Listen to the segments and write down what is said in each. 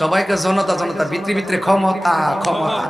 সবাইকে জনতা জনতা, ভিতরে ভিতরে ক্ষমতা ক্ষমতা।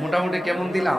মোটামুটি কেমন দিলাম?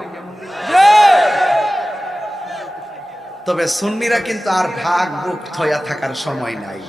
তবে সুন্নিরা কিন্তু আর ভাগ বুক থয়া থাকার সময় নাই।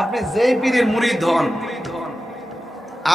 আপনি যেই পীরের মুড়ি ধন,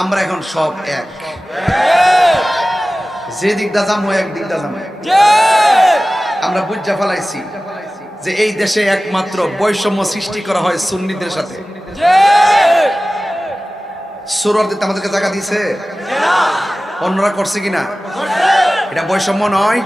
আমরা এখন সব এক। যে দিকটা যাব এক দিকটা যাব। আমরা বুঝা ফেলাইছি যে এই দেশে একমাত্র বৈষম্য সৃষ্টি করা হয় সুন্নিদের সাথে। সুরর দিতে আমাদেরকে জায়গা দিছে অন্যরা করছে কিনা? এটা বৈষম্য নয়।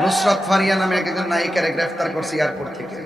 নুসরাত ফারিয়া নামে একজন নায়িকারে গ্রেফতার করছে এয়ারপোর্ট থেকে।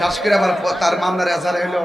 ঠাস করে আবার তার মামলার আজারে হলো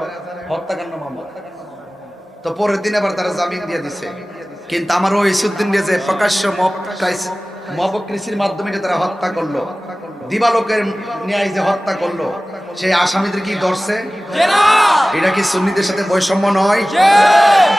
হত্যাকাণ্ড মামলা। তো পরের দিন আবার তারা জামিন দিয়ে দিছে। কিন্তু আমার ওই ইসুদ্দিন রেজে যে প্রকাশ্য মবকৃষির মাধ্যমে যে তারা হত্যা করল। দিবালোকের ন্যায় যে হত্যা করল সেই আসামিদের কি ধরছে? এটা কি সুন্নিদের সাথে বৈষম্য নয়?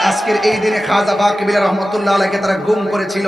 আজকের এই দিনে খাজা বাকিবিল্লা রহমতুল্লাহ আলাইকে তারা গুম করেছিল।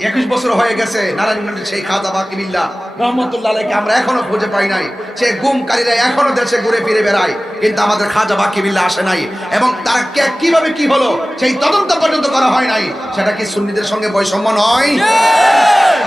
একুশ বছর হয়ে গেছে, নারায়ণগঞ্জের সেই খাজা বাকিবিল্লা রহমতুল্লাহ আলাইকে আমরা এখনও খুঁজে পাই নাই। সে গুমকারীরা এখনও দেশে ঘুরে ফিরে বেড়ায়, কিন্তু আমাদের খাজা বাকিবিল্লা আসে নাই। এবং তারা কে- কীভাবে কি হলো, সেই তদন্ত পর্যন্ত করা হয় নাই, সেটা কি সুন্নিদের সঙ্গে বৈষম্য নয়?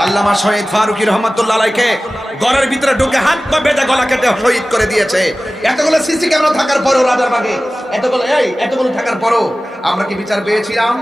আল্লামা শহীদ ফারুকি রহমতুল্লাহ আলাইকে ঘরের ভিতরে ঢুকে হাত পা বেঁধে গলা কেটে শহীদ করে দিয়েছে। এতগুলো সিসি ক্যামেরা থাকার পরও রাজার বাগে এতগুলো এই এতগুলো থাকার পরও আমরা কি বিচার পেয়েছিলাম?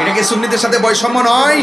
এটা কি সুন্নিদের সাথে বৈষম্য নয়?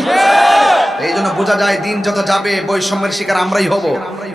এই জন্য বোঝা যায় দিন যত যাবে বৈষম্যের শিকার আমরাই হব।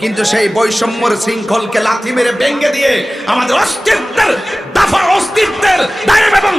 কিন্তু সেই বৈষম্যের শৃঙ্খলকে লাথি মেরে ভেঙে দিয়ে আমাদের অস্তিত্বের দাফা অস্তিত্বের দায়েম এবং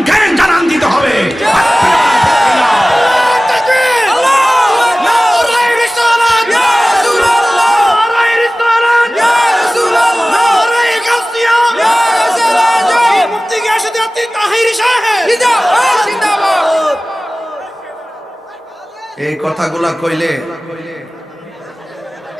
কথাগুলা কইলে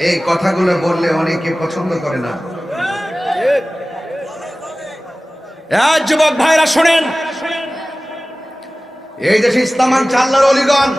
এই কথাগুলো বললে অনেকে পছন্দ করে না। যুবক ভাইরা শোনেন। এই দেশে ইসলাম আনছে আল্লাহর অলিগণ।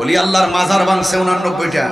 অলি আল্লাহর মাজার ভাঙছে উনানব্বইটা।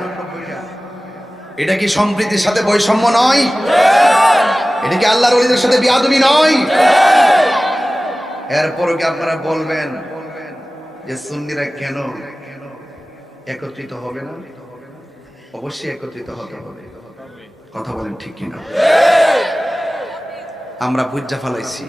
এটা কি সম্প্রীতির সাথে বৈষম্য নয়? এটা কি আল্লাহর অলিদের সাথে বিয়াদবি নয়? এরপরও কি আপনারা বলবেন যে সুন্নিরা কেন একত্রিত হবে না? অবশ্যই একত্রিত হতে হবে। কথা বলেন ঠিক কিনা? আমরা বুঝা ফেলাইছি।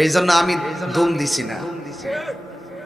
এই জন্য আমি দম দিছি না।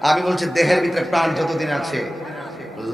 আমি বলছি দেহের ভিতরে প্রাণ যতদিন আছে,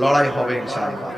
লড়াই হবে ইনশাআল্লাহ।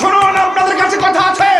শুনুন, আপনাদের কাছে কথা আছে।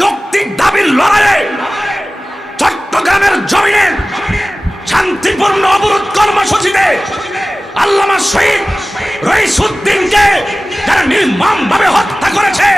যৌক্তিক দাবির লড়াইয়ে চট্টগ্রামের জমিনে শান্তিপূর্ণ অবরোধ কর্মসূচিতে আল্লামা শহীদ রইসুদ্দিনকে যারা নির্মম ভাবে হত্যা করেছে,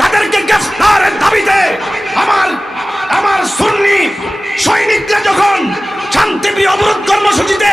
তাদেরকে গ্রেফতারের দাবিতে আমার আমার সুন্নি সৈনিকরা যখন শান্তিপ্রিয় অবরোধ কর্মসূচিতে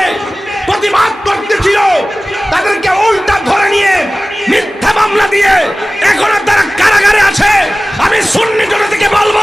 প্রতিবাদ করতেছিল, তাদেরকে উল্টা ধরে নিয়ে মিথ্যা মামলা দিয়ে এখনও তারা কারাগারে আছে। আমি সুন্নি জনতাকে বলব,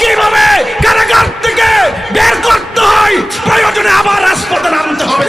কীভাবে কারাগার থেকে বের করতে হয়? প্রয়োজনে আবার রাজপথে নামতে হবে।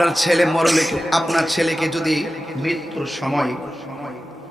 আপনার ছেলে মরলে আপনার ছেলেকে যদি মৃত্যুর সময়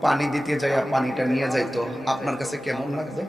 পানি দিতে যায় পানিটা নিয়ে যাইতো, আপনার কাছে কেমন লাগবে?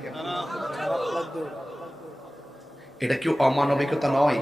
এটা কি অমানবিকতা নয়?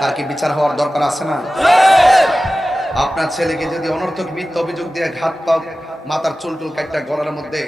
তার কি বিচার হওয়ার দরকার আছে না? আপনার ছেলেকে যদি অনর্থক মিথ্যা অভিযোগ দিয়ে ঘাত পাও, মাথার চুল টুল কাটটা গলার মধ্যে,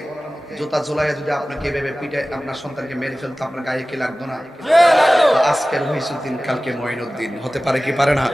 জুতা ঝুলাইয়া যদি আপনাকে ভেবে পিঠে আপনার সন্তানকে মেরে ফেলতো আপনার গায়ে কি লাগতো না? তো আজকের মহিষুদ্দিন কালকে মঈনুদ্দিন। হতে পারে কি পারে না?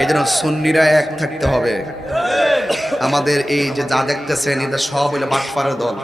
এই জন্য সুন্নিরা এক থাকতে হবে। আমাদের এই যে যা দেখতেছেন এটা সব হইল বাটপাড়ার দল।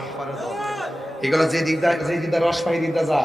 এগুলো যে দিকটা যে দিকটা রস পাই দিকটা যা।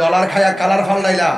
ডলার খায়া কালার ফাল্লাইলা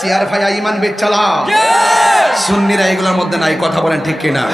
চেয়ার ফাইয়া ইমান বেচালা সুন্নিরা এগুলোর মধ্যে নাই, কথা বলেন ঠিক কিনা?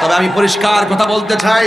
তবে আমি পরিষ্কার কথা বলতে চাই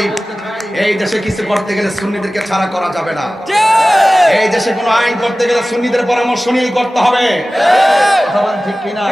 এই দেশে কিছু করতে গেলে সুন্নিদেরকে ছাড়া করা যাবে না এই দেশে কোনো আইন করতে গেলে সুন্নিদের পরামর্শ নিয়েই করতে হবে কথা বলেন ঠিক কিনা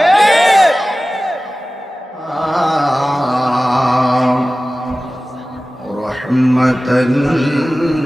رحمة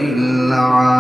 للعالمين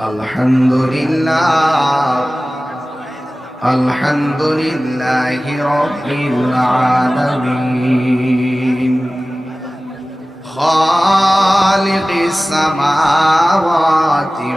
الحمد لله الحمد لله رب العالمين خالق السماوات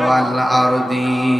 والأرضين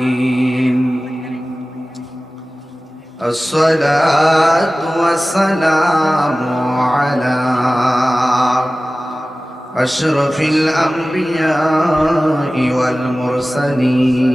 الصلاة والسلام على أشرف الأنبياء والمرسلين.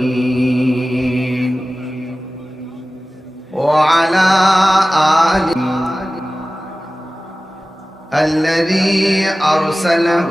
الذي أرسله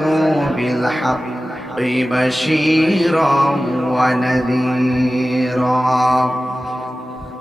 بالحق بشيرا ونذيرا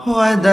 وداعيا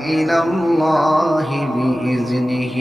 إلى الله بإذنه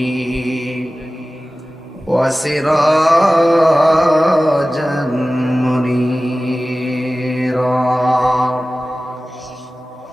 وسراجا منيرا.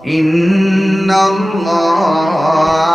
إن الله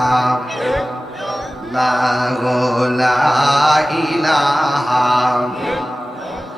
لا لا إله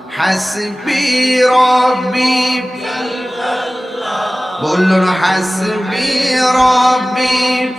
حسبي ربي بقول حسبي ربي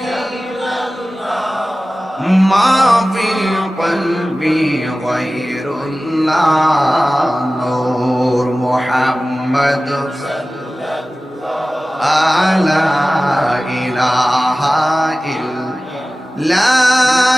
ما في قلبي غير الله نور محمد لا إله إلا الله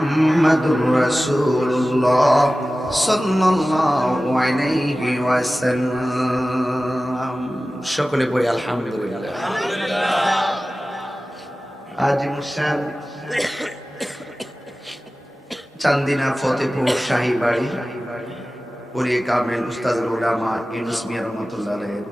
মুহাম্মাদুর রাসূলুল্লাহ সাল্লাল্লাহু আলাইহি ওয়াসাল্লাম সকলে বলি আলহামদুলিল্লাহ। আজ মুশাল চান্দিনা ফতেপুর শাহী বাড়ি পরে কামেল উস্তাদুল উলামা ইউনুস মিয়া রহমাতুল্লাহ আলাইহির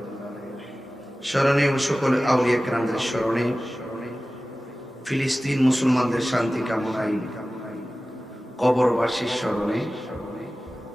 স্মরণে ও সকল আউলিয়া কেরামদের স্মরণে ফিলিস্তিন মুসলমানদের শান্তি কামনায় কবরবাসীর স্মরণে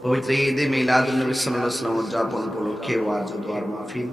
পবিত্র ঈদে মিলাদুল নবী সাল্লাল্লাহু আলাইহি ওয়াসাল্লাম উদযাপন উপলক্ষে ওয়াজ মাহফিল।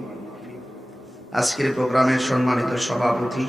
আজকের প্রোগ্রামের সম্মানিত সভাপতি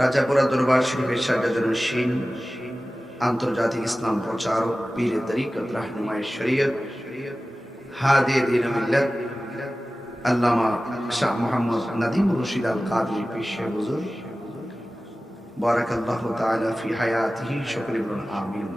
রাজাপুরা দরবার শরীফের সাজাজনের শিন আন্তর্জাতিক ইসলাম প্রচারক পীরে তরিকত রাহনুমায় শরীয়ত, হাদে দিন মিল্লাত আল্লামা শাহ মোহাম্মদ নাদিম রশিদ আল কাদরি পেশে হুজুর বারাকাল্লাহু তাআলা ফি হায়াতিহি, সকলে বলুন আমিন।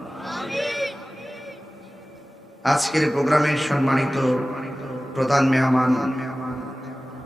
আজকের প্রোগ্রামের সম্মানিত প্রধান মেহমান,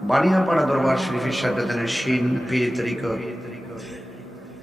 বানিয়াপাড়া দরবার শরীফের সাজ্জাদানের শিন পীর তরিকত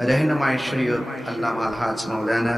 রেহনামায় শরীয়ত আল্লাহ আলহাজ মৌলানা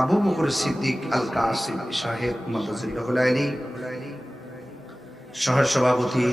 আবু বকর সিদ্দিক আল কাসিম সাহেব আলী সহ সভাপতি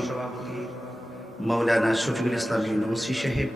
মৌলানা শফিকুল ইসলাম ইউনুসি সাহেব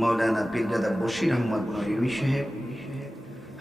মৌলানা পীরজাদা বশির আহমদ নয়মি সাহেব,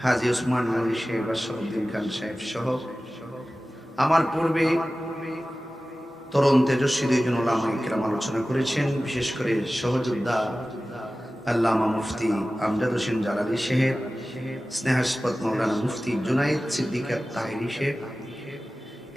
হাজি ওসমান মৌলী সাহেব, আশরাফুদ্দিন খান সাহেব সহ আমার পূর্বে তরুণ তেজস্বী দুইজন ওলামা ইকরাম আলোচনা করেছেন, বিশেষ করে সহযোদ্ধা আল্লামা মুফতি আমজাদ হোসেন জালালি সাহেব, স্নেহাস্পদ মৌলানা মুফতি জুনাইদ সিদ্দিকাত তাহিরি সাহেব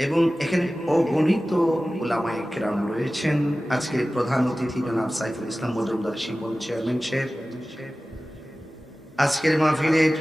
এবং এখানে অগণিত ওলামা ইকরাম রয়েছেন। আজকের প্রধান অতিথি জনাব সাইফুল ইসলাম মজুমদার শিবল চেয়ারম্যান সাহেব। আজকের মাহফিলের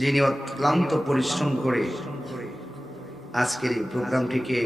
যিনি অক্লান্ত পরিশ্রম করে আজকের এই প্রোগ্রামটিকে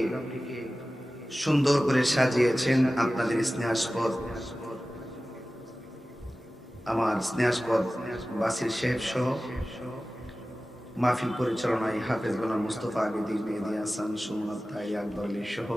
সুন্দর করে সাজিয়েছেন আপনাদের স্নেহাস্পদ, আমার স্নেহাস্পদ বাসির শেখ সহ মাহফিল পরিচালনায় হাফেজ গোলাম মুস্তফা আবিদিন মেহেদি হাসান সুমনাথ তাই আকবর আলী সহ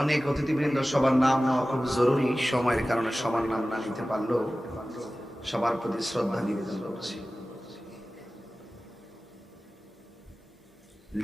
অনেক অতিথিবৃন্দ। সবার নাম নেওয়া খুব জরুরি। সময়ের কারণে সবার নাম না নিতে পারলেও সবার প্রতি শ্রদ্ধা নিবেদন করছি।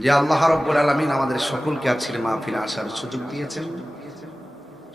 যে আল্লাহ রব্বুল আলমিন আমাদের সকলকে আজকের মাহফিলে আসার সুযোগ দিয়েছেন।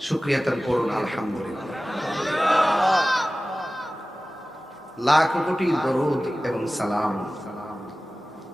শুক্রিয়া তার করুন আলহামদুলিল্লাহ। লাখ কোটি দরুদ এবং সালাম।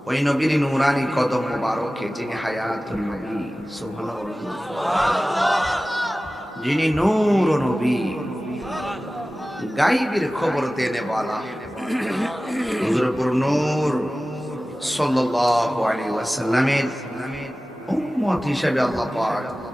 ওই নবীর নুরানি কদম মুবারকে যিনি হায়াতুল নবী, সুবহানাল্লাহ। যিনি নূর নবী। গাইবের খবর দেনে वाला হুজুরপুর নূর সাল্লাল্লাহু আলাইহি ওয়াসাল্লামের উম্মত হিসেবে আল্লাহ পাক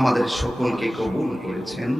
আমাদের সকলকে কবুল করেছেন।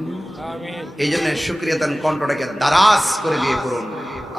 এই জন্য শুক্রিয়া তান কণ্ঠটাকে দারাজ করে দিয়ে করুন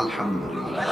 আলহামদুলিল্লাহ।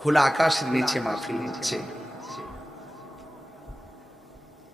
খোলা আকাশের নিচে মাহফিল হচ্ছে।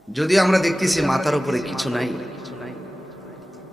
যদি আমরা দেখতেছি মাথার উপরে কিছু নাই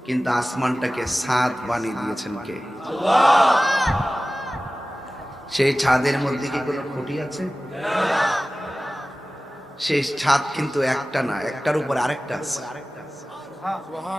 কিন্তু আসমানটাকে সাত বানিয়ে দিয়েছেন কে? সেই ছাদের মধ্যে কি কোনো খুঁটি আছে? সেই ছাদ কিন্তু একটা না, একটার উপর আরেকটা আছে।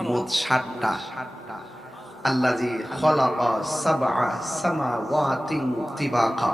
মোট আল্লাজি খলাকা সাবআ সামাওয়াতিন তিবাকা।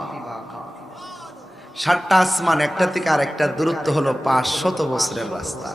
আসমান, একটা থেকে আরেকটা দূরত্ব হলো পাঁচ শত বছরের রাস্তা।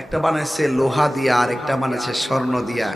একটা বানাইছে লোহা দিয়া আর একটা বানাইছে স্বর্ণ দিয়া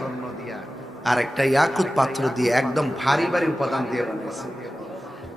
আর একটা ইয়াকুত পাত্র দিয়ে, একদম ভারী ভারী উপাদান দিয়ে বানাইছে।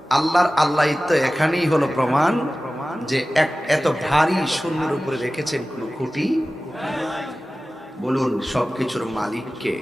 আল্লাহর আল্লাহ এখানেই হলো প্রমাণ যে এক এত ভারী শূন্যের উপরে রেখেছেন কোন খুঁটি? বলুন সবকিছুর মালিককে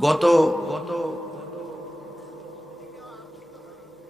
গত গত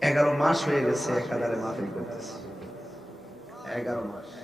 এগারো মাস হয়ে গেছে একাধারে মাহফিল করতেছি। এগারো মাস।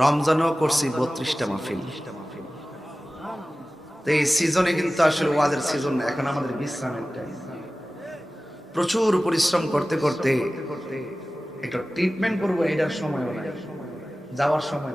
রমজানও করছি বত্রিশটা মাহফিল। তো এই সিজনে কিন্তু আসলে ওয়াজের সিজন এখন আমাদের বিশ্রামের টাইম প্রচুর পরিশ্রম করতে করতে একটা ট্রিটমেন্ট করব এটার সময়ও নাই। যাওয়ার সময়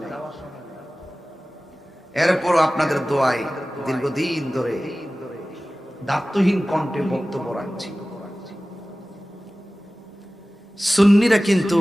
এরপর আপনাদের দোয়ায় দীর্ঘদিন ধরে দায়িত্বহীন কণ্ঠে বক্তব্য রাখছি। সুন্নিরা কিন্তু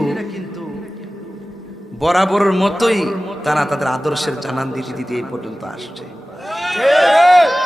বরাবরের মতোই তারা তাদের আদর্শের জানান দিতে দিতে এই পর্যন্ত আসছে।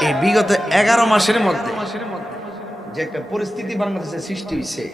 এই বিগত এগারো মাসের মধ্যে যে একটা পরিস্থিতি বাংলাদেশে সৃষ্টি হয়েছে,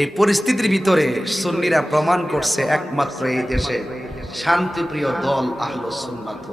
এই পরিস্থিতির ভিতরে সুন্নিরা প্রমাণ করছে একমাত্র এই দেশে শান্তিপ্রিয় দল আহল সুন্নাত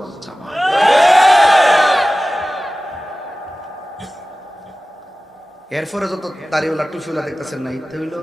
এরপরে যত দাড়িওয়ালা টুফিওয়ালা দেখতেছেন না ইতে হইল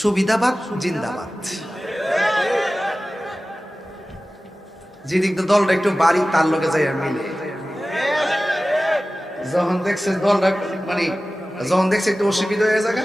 সুবিধাবাদ, জিন্দাবাদ। যেদিক দলটা একটু বাড়ি তার লোকে যাই মিলে। যখন দেখছে দলটা মানে যখন দেখছে একটু অসুবিধা হয়ে যাবে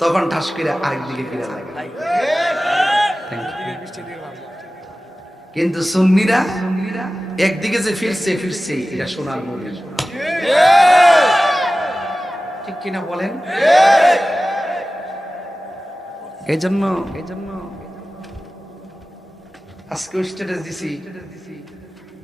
তখন ঠাস করে আরেক দিকে ফিরে যায়। কিন্তু সুন্নিরা একদিকে যে ফিরছে ফিরছে এটা সোনার মনে ঠিক কিনা বলেন? এই জন্য এই জন্য আজকে স্ট্যাটাস দিছি।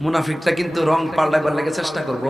মুনাফিকটা কিন্তু রং পাল্টাবার লাগে চেষ্টা করব।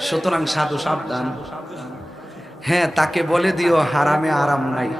সুতরাং সাধু সাবধান। হ্যাঁ তাকে বলে দিও, হারামে আরাম নাই।